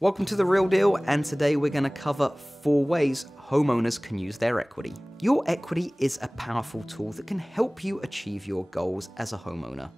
Welcome to The Real Deal, and today we're going to cover four ways homeowners can use their equity. Your equity is a powerful tool that can help you achieve your goals as a homeowner.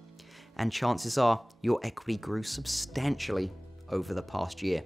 And chances are your equity grew substantially over the past year.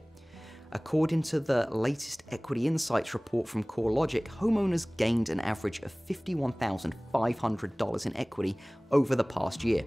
According to the latest Equity Insights report from CoreLogic, homeowners gained an average of $51,500 in equity over the past year.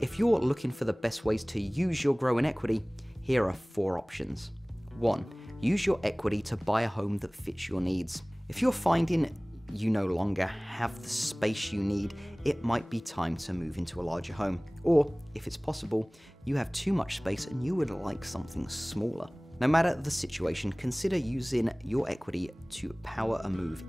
If you're looking for the best ways to use your growing equity, here are four options. 1. Use your equity to buy a home that fits your needs. If you're finding you no longer have the space you need, it might be time to move into a larger home. Or, if it's possible, you have too much space and you would like something smaller. No matter the situation, consider using your equity to power a move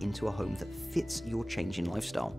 into a home that fits your changing lifestyle.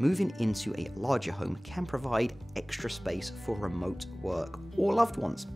Moving into a larger home can provide extra space for remote work or loved ones.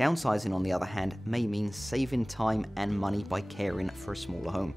Downsizing, on the other hand, may mean saving time and money by caring for a smaller home.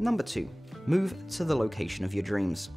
Number 2. Move to the location of your dreams.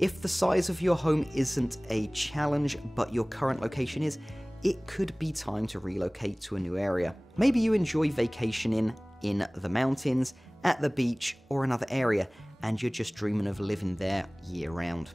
If the size of your home isn't a challenge, but your current location is, it could be time to relocate to a new area. Maybe you enjoy vacationing in the mountains, at the beach, or another area, and you're just dreaming of living there year round.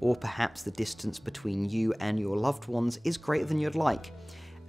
Or perhaps the distance between you and your loved ones is greater than you'd like,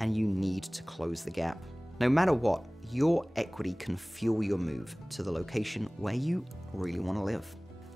and you need to close the gap. No matter what, your equity can fuel your move to the location where you really want to live.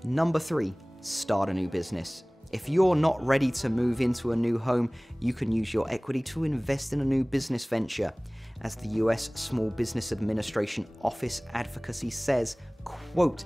Number three, start a new business. If you're not ready to move into a new home, you can use your equity to invest in a new business venture. As the US Small Business Administration Office Advocacy says, quote,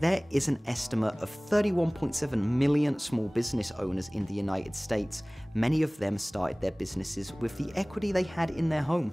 there is an estimate of 31.7 million small business owners in the United States. Many of them started their businesses with the equity they had in their home.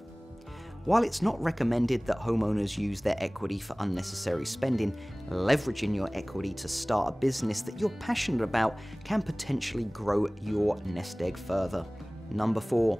While it's not recommended that homeowners use their equity for unnecessary spending, leveraging your equity to start a business that you're passionate about can potentially grow your nest egg further. Number 4.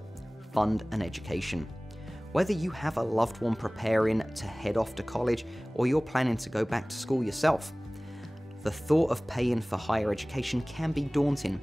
Fund an education. Whether you have a loved one preparing to head off to college or you're planning to go back to school yourself, the thought of paying for higher education can be daunting.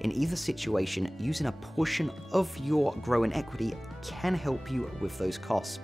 In either situation, using a portion of your growing equity can help you with those costs,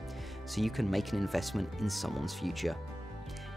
so you can make an investment in someone's future.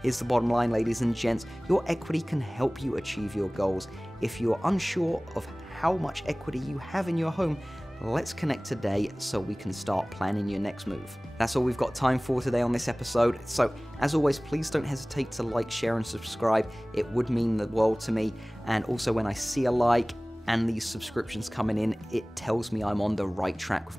Here's the bottom line, ladies and gents your equity can help you achieve your goals. If you're unsure of how much equity you have in your home, let's connect today so we can start planning your next move. That's all we've got time for today on this episode. So, as always, please don't hesitate to like, share, and subscribe. It would mean the world to me. And also, when I see a like, and these subscriptions coming in, it tells me I'm on the right track with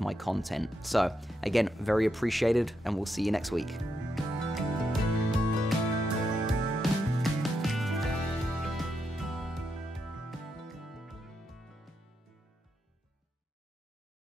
my content. So, again, very appreciated, and we'll see you next week.